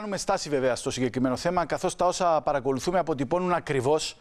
Κάνουμε στάση βέβαια στο συγκεκριμένο θέμα, καθώς τα όσα παρακολουθούμε αποτυπώνουν ακριβώς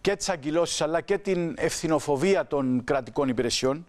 και τις αγκυλώσεις αλλά και την ευθυνοφοβία των κρατικών υπηρεσιών.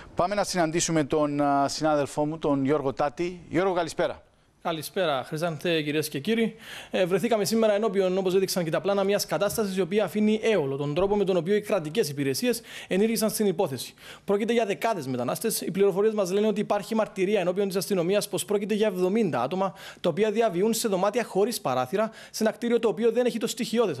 Πάμε να συναντήσουμε τον συνάδελφό μου, τον Γιώργο Τάτη. Γιώργο, καλησπέρα. Καλησπέρα, Χρυσάνθε, κυρίες και κύριοι. Ε, βρεθήκαμε σήμερα ενώπιον, όπως έδειξαν και τα πλάνα, μιας κατάστασης η οποία αφήνει έολο τον τρόπο με τον οποίο οι κρατικές υπηρεσίες ενήργησαν στην υπόθεση. Πρόκειται για δεκάδες μετανάστες. Οι πληροφορίες μας λένε ότι υπάρχει μαρτυρία ενώπιον της αστυνομίας πως πρόκειται για 70 άτομα τα οποία διαβιούν σε δωμάτια χωρίς παράθυρα, σε ένα κτίριο το οποίο δεν έχει το στοιχειώδες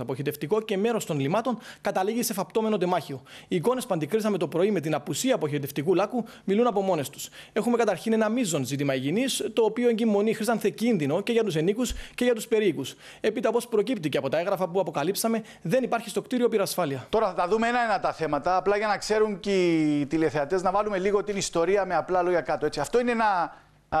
αποχετευτικό και μέρος των λιμάτων καταλήγει σε φαπτώμενο τεμάχιο. Οι εικόνες που αντικρίσαμε το πρωί με την απουσία αποχετευτικού λάκου μιλούν από μόνες τους. Έχουμε καταρχήν ένα μείζον ζήτημα υγιεινής, το οποίο εγκυμονεί κίνδυνο και για τους ενίκους και για τους περίοικους. Έπειτα, όπως προκύπτει και από τα έγγραφα που αποκαλύψαμε, δεν υπάρχει στο κτίριο πυρασφάλεια. Τώρα θα τα δούμε ένα-ένα τα θέματα, απλά για να ξέρουν και οι τηλεθεατές να βάλουμε λίγο την ιστορία με απλά λόγια κάτω. Έτσι. Αυτό είναι ένα α,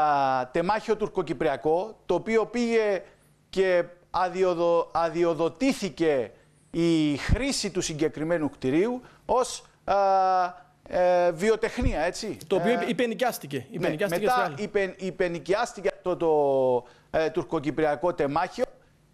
τεμάχιο τουρκοκυπριακό, το οποίο πήγε και αδειοδο, αδειοδοτήθηκε η χρήση του συγκεκριμένου κτηρίου ως ε, βιοτεχνία, έτσι. Το οποίο ε, υπενικιάστηκε. Ναι, μετά υπεν, υπενικιάστηκε αυτό το ε, τουρκοκυπριακό τεμάχιο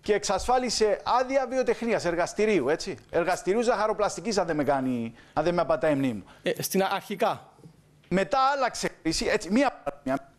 και εξασφάλισε άδεια βιοτεχνίας, εργαστηρίου, έτσι. Εργαστηρίου ζαχαροπλαστικής, αν δεν με κάνει, αν δεν με απατάει η μνήμη μου. Ε, στην αρχικά. Μετά άλλαξε χρήση, έτσι, μία μία,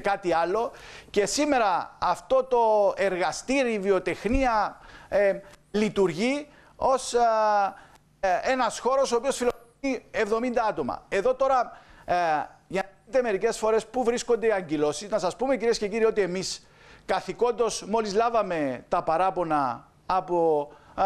κάτι άλλο και σήμερα αυτό το εργαστήρι, η βιοτεχνία ε, λειτουργεί ως ε, ένας χώρος ο οποίος 70 άτομα. Εδώ τώρα, ε, για να δείτε μερικές φορές πού βρίσκονται οι αγκυλώσεις, να σας πούμε κυρίες και κύριοι ότι εμείς καθηκόντως, μόλις λάβαμε τα παράπονα από ε,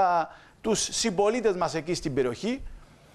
τους συμπολίτες μας εκεί στην περιοχή,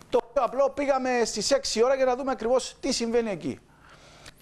το οποίο απλό πήγαμε στις 6 ώρα για να δούμε ακριβώς τι συμβαίνει εκεί.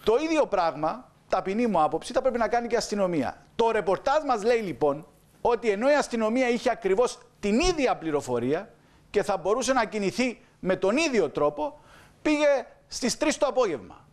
Το ίδιο πράγμα, ταπεινή μου άποψη, θα πρέπει να κάνει και η αστυνομία. Το ρεπορτάζ μας λέει λοιπόν ότι ενώ η αστυνομία είχε ακριβώς την ίδια πληροφορία και θα μπορούσε να κινηθεί με τον ίδιο τρόπο πήγε στις 3 το απόγευμα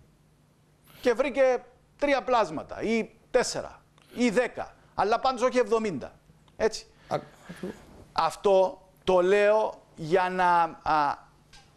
και βρήκε τρία πλάσματα ή τέσσερα ή δέκα, αλλά πάντως όχι 70. Έτσι. Αυτό το λέω για να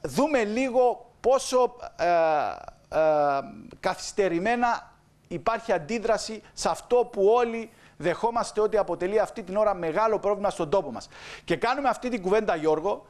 δούμε λίγο πόσο ε, ε, καθυστερημένα υπάρχει αντίδραση σε αυτό που όλοι δεχόμαστε ότι αποτελεί αυτή την ώρα μεγάλο πρόβλημα στον τόπο μας. Και κάνουμε αυτή την κουβέντα, Γιώργο,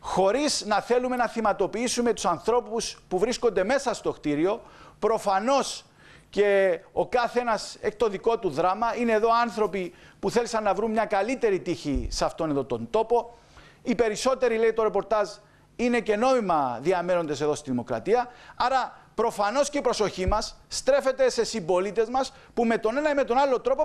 χωρίς να θέλουμε να θυματοποιήσουμε τους ανθρώπους που βρίσκονται μέσα στο κτίριο. Προφανώς και ο κάθε ένας έχει το δικό του δράμα. Είναι εδώ άνθρωποι που θέλησαν να βρουν μια καλύτερη τύχη σε αυτόν εδώ τον τόπο. Οι περισσότεροι, λέει το ρεπορτάζ, είναι και νόμιμα διαμένοντες εδώ στη Δημοκρατία. Άρα προφανώς και η προσοχή μας στρέφεται σε συμπολίτες μας που με τον ένα ή με τον άλλο τρόπο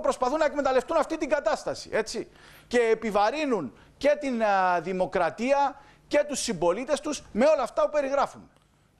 προσπαθούν να εκμεταλλευτούν αυτή την κατάσταση. Έτσι. Και επιβαρύνουν και την δημοκρατία και τους συμπολίτες τους με όλα αυτά που περιγράφουμε.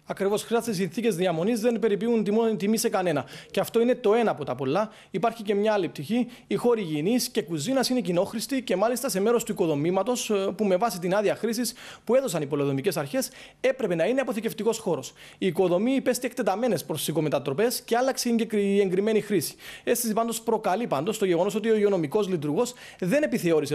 Ακριβώς χρειάζεται συνθήκες διαμονής δεν περιποιούν τιμή, τιμή σε κανένα. Και αυτό είναι το ένα από τα πολλά. Υπάρχει και μια άλλη πτυχή. Οι χώροι υγιεινής και κουζίνας είναι κοινόχρηστοι και μάλιστα σε μέρος του οικοδομήματος ε, που με βάση την άδεια χρήσης που έδωσαν οι πολεοδομικές αρχές έπρεπε να είναι αποθηκευτικός χώρος. Η οικοδομή υπέστη εκτεταμένες προς οικομετατροπέ και άλλαξε η εγκριμένη χρήση. Αίσθηση πάντως προκαλεί πάντως το γεγονός ότι ο υγειονομικός λειτουργός δεν επιθεώρησε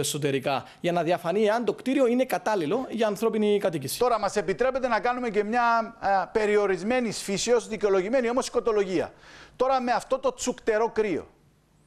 εσωτερικά για να διαφανεί αν το κτίριο είναι κατάλληλο για ανθρώπινη κατοίκηση. Τώρα μας επιτρέπετε να κάνουμε και μια ε, περιορισμένης φύσεως, δικαιολογημένη όμως οικοτολογία. Τώρα με αυτό το τσουκτερό κρύο.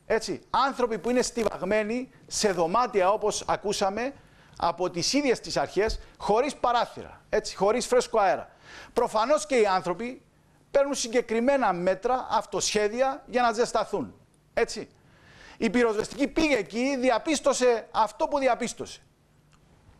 Έτσι, άνθρωποι που είναι στιβαγμένοι σε δωμάτια όπως ακούσαμε από τις ίδιες τις αρχές, χωρίς παράθυρα, έτσι, χωρίς φρέσκο αέρα. Προφανώς και οι άνθρωποι παίρνουν συγκεκριμένα μέτρα, αυτοσχέδια για να ζεσταθούν. Έτσι. Η πυροσβεστική πήγε εκεί, διαπίστωσε αυτό που διαπίστωσε.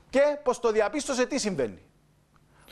Και πως το διαπίστωσε τι συμβαίνει;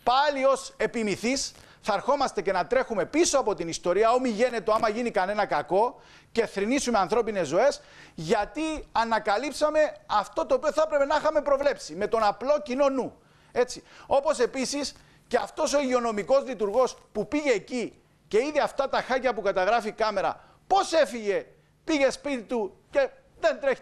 Πάλι ως επιμηθή θα ερχόμαστε και να τρέχουμε πίσω από την ιστορία, όμοι γένετο άμα γίνει κανένα κακό και θρυνήσουμε ανθρώπινες ζωές, γιατί ανακαλύψαμε αυτό το οποίο θα έπρεπε να είχαμε προβλέψει με τον απλό κοινό νου. Έτσι. Όπως επίσης και αυτός ο υγειονομικός λειτουργός που πήγε εκεί και είδε αυτά τα χάκια που καταγράφει η κάμερα, πώς έφυγε, πήγε σπίτι του και δεν τρέχει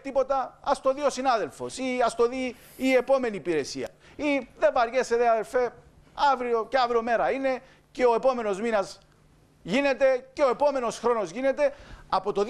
τίποτα, ας το δει ο συνάδελφος ή ας το δει η επόμενη υπηρεσία. Ή δεν βαριέσαι, δε αδερφέ, αύριο και αύριο μέρα είναι και ο επόμενος μήνας γίνεται και ο επόμενος χρόνος γίνεται. Από το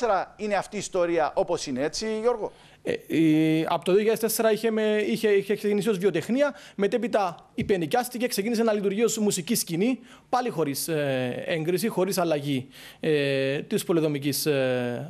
2004 είναι αυτή η ιστορία όπως είναι, έτσι Γιώργο; Ε, η, από το 2004 είχε, με, είχε, είχε ξεκινήσει ως βιοτεχνία, μετέπειτα υπενικιάστηκε, ξεκίνησε να λειτουργεί ως μουσική σκηνή, πάλι χωρίς ε, έγκριση, χωρίς αλλαγή ε, της πολυδομική ε,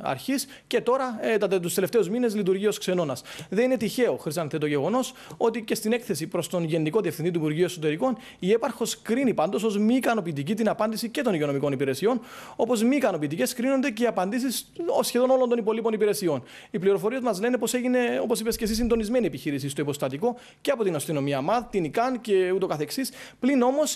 αρχής και τώρα ε, τους τελευταίους μήνες λειτουργεί ως ξενώνας. Δεν είναι τυχαίο, Χρυσάνθε, το γεγονός ότι και στην έκθεση προς τον Γενικό Διευθυντή του Υπουργείου Εσωτερικών η έπαρχος κρίνει πάντως ως μη ικανοποιητική την απάντηση και των υγειονομικών υπηρεσιών, όπως μη ικανοποιητικές κρίνονται και οι απαντήσεις σχεδόν όλων των υπολείπων υπηρεσιών. Οι πληροφορίες μας λένε πω έγινε, όπως είπες και εσύ, συντονισμένη επιχείρηση στο υποστατικό και από την αστυνομία ΜΑΔ, την ΙΚΑΝ και ούτω καθεξής. Πλην όμως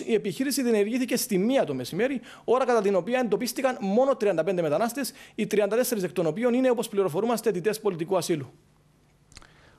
η επιχείρηση διενεργήθηκε στη μία το μεσημέρι, ώρα κατά την οποία εντοπίστηκαν μόνο 35 μετανάστες, οι 34 εκ των οποίων είναι, όπως πληροφορούμαστε, αιτητές πολιτικού ασύλου.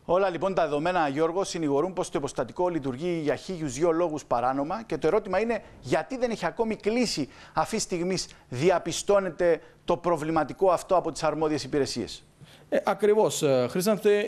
Όλα λοιπόν τα δεδομένα, Γιώργο, συνηγορούν πως το υποστατικό λειτουργεί για χίλιους δύο λόγους παράνομα και το ερώτημα είναι γιατί δεν έχει ακόμη κλείσει αυτή τη στιγμή διαπιστώνεται το προβληματικό αυτό από τις αρμόδιες υπηρεσίες. Ε, Ακριβώς, ε, Χρήσανθε. Ε,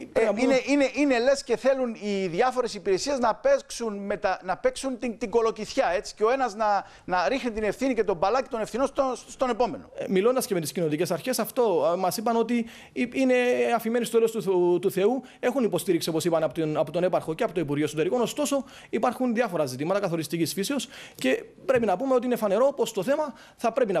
ε, είναι είναι, είναι λες και θέλουν οι διάφορες υπηρεσίες να παίξουν, μετα, να παίξουν την, την κολοκυθιά έτσι, και ο ένας να, να ρίχνει την ευθύνη και τον μπαλάκι των ευθυνών στο, στον επόμενο. Ε, Μιλώντας και με τις κοινωνικές αρχές, αυτό μας είπαν ότι είναι αφημένοι στο τέλο του, του, Θεού. Έχουν υποστήριξη, όπως είπαν, από τον, από τον έπαρχο και από το Υπουργείο Εσωτερικών. Ωστόσο, υπάρχουν διάφορα ζητήματα καθοριστικής φύσεως και πρέπει να πούμε ότι είναι φανερό πως το θέμα θα πρέπει να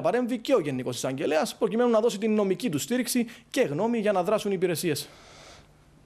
παρέμβει και ο Γενικός Εισαγγελέας προκειμένου να δώσει την νομική του στήριξη και γνώμη για να δράσουν οι υπηρεσίες.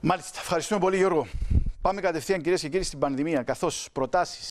Μάλιστα. Ευχαριστούμε πολύ, Γιώργο. Πάμε κατευθείαν, κυρίες και κύριοι, στην πανδημία. Καθώς προτάσεις